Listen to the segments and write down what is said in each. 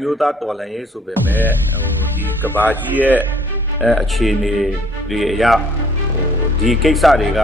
မျိုးသားတော်လှန်ရေးဆိုပေမဲ့ဟိုဒီကဘာကြီးရဲ့အဲအခြေအနေတွေအရဟိုဒီကိစ္စတွေက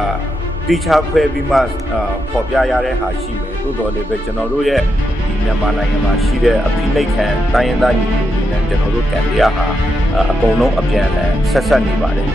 တိချခွဲပြီးမှအာပေါ်ပြရတဲ့ဟာရှိမယ်သို့တော်လည်းပဲကျွန်တော်တို့ရဲ့ဒီမြန်မာနိုင်ငံမှာရှိတဲ့အဖိနှိတ်ခံတိုင်းရင်းသားညီကိုတွေနဲ့ကျွန်တော်တို့ကန်တရားဟာအာအကုန်လုံးအပြန်အလှန်ဆက်ဆက်နေပါတယ်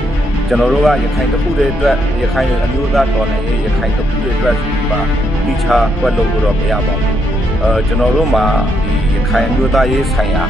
ကျွန်တော်တို့ကရခိုင်တစ်ခုတည်းအတွက်ရခိုင်အမျိုးသားတော်လှန်ရေးရခိုင်တစ်ခုတည်းအတွက်ဆိုပြီးမှတိချကွက်လို့တော့မရပါဘူး အဲကျွန်တော်တို့မှာဒီရခိုင်အမျိုးသားရေးဆိုင်ရာ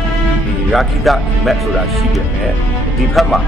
ဒီရာခိတမက်ဆိုတာရှိတယ်နဲ့ဒီဖက်မှာ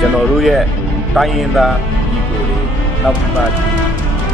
ကျွန်တော်တို့ရဲ့တိုင်းရင်းသားဒီကိုတွေနောက်ပြီးမှဒီ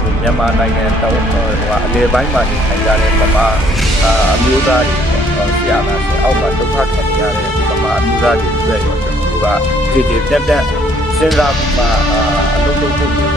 ဟိုမြန်မာနိုင်ငံတောင်ဟိုကအလေပိုင်းမှာနေထိုင်ကြတဲ့ဗမာအာအမျိုးသားတွေပေါ့ဆရာနာဆိုအောက်မှာဒုက္ခခံနေရတဲ့ဗမာအမျိုးသားတွေအတွက်ရောကျွန်တော်တို့ကကြည်ကြည်ပြတ်ပြတ်စဉ်းစားပြီးမှအာအလုပ်လုပ်ဖို့ကျွန်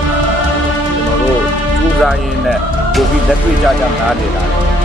တော်တို့ကြိုးစားရင်းနဲ့ပိုပြီးလက်တွေ့ကြကြနားလည်လာတယ်အဲဒါ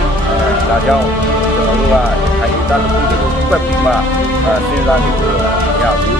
ကြောင့်ကျွန်တော်တို့ကခိုင်တာတစ်ခုတည်းကိုဖွက်ပြီးမှအဲစဉ်းစားနေလို့မရဘူး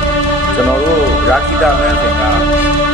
ကျွန်တော်တို့ရာခိတာမန်းစင်က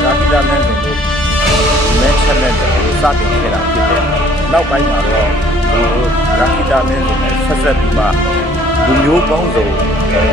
ရာခိတာမန်းစင်ကိုမန်းချက်နဲ့ကျွန်တော်တို့စတင်ခဲ့တာဖြစ်တယ်နောက်ပိုင်းမှာတော့ကျွန်တော်တို့ရာခိတာမန်းစင်နဲ့ဆက်ဆက်ပြီးမှလူမျိုးပေါင်းစုံအဲ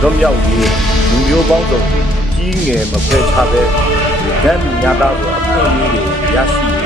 လွတ်မြောက်ရေးလူမျိုးပေါင်းစုံကြီးငယ်မဖွဲခြားပဲဒန်းညတာဆိုအခွင့်အရေးတွေရရှိရေးအ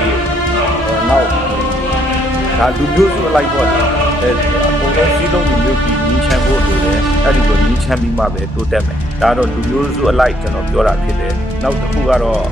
ဲနောက် ဒါလူမျိုးစုအလိုက်ပေါ့လေအဲအကုန်လုံးစီးလုံးလူမျိုးပြီးညီချမ်းဖို့လိုတယ်အဲ့ဒီလိုညီချမ်းပြီးမှပဲတိုးတက်မယ်ဒါကတော့လူမျိုးစုအလိုက်ကျွန်တော်ပြောတာဖြစ်တယ်နောက်တစ်ခုကတော့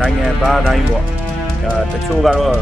နိုင်ငံသားတိုင်းပေါ့အဲတချို့ကတော့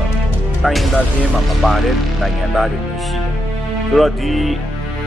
တိုင်းရင်းသားစင်းမှာမပါတဲ့နိုင်ငံသားတွေရှိတယ်ဆိုတော့ဒီ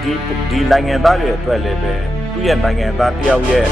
ဒီဒီနိုင်ငံသားတွေအတွက်လည်းပဲသူ့ရဲ့နိုင်ငံသားတယောက်ရဲ့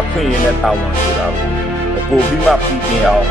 အခွင့်အရေးနဲ့တာဝန်ဆိုတာကိုပို့ပြီးမှပြီးပြအောင်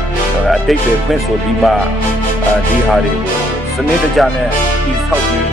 အတိတ်တွေဖွင့်ဆိုပြီးမှအဲဒီဟာတွေကို စနစ်တကျနဲ့ဒီဆောက်ပြီး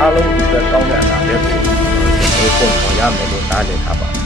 အားလုံးဒီပဲကောင်းတဲ့အနာဂတ်ကိုဒီပုံပေါ်ရမယ်လို့နားလည်ထားပါ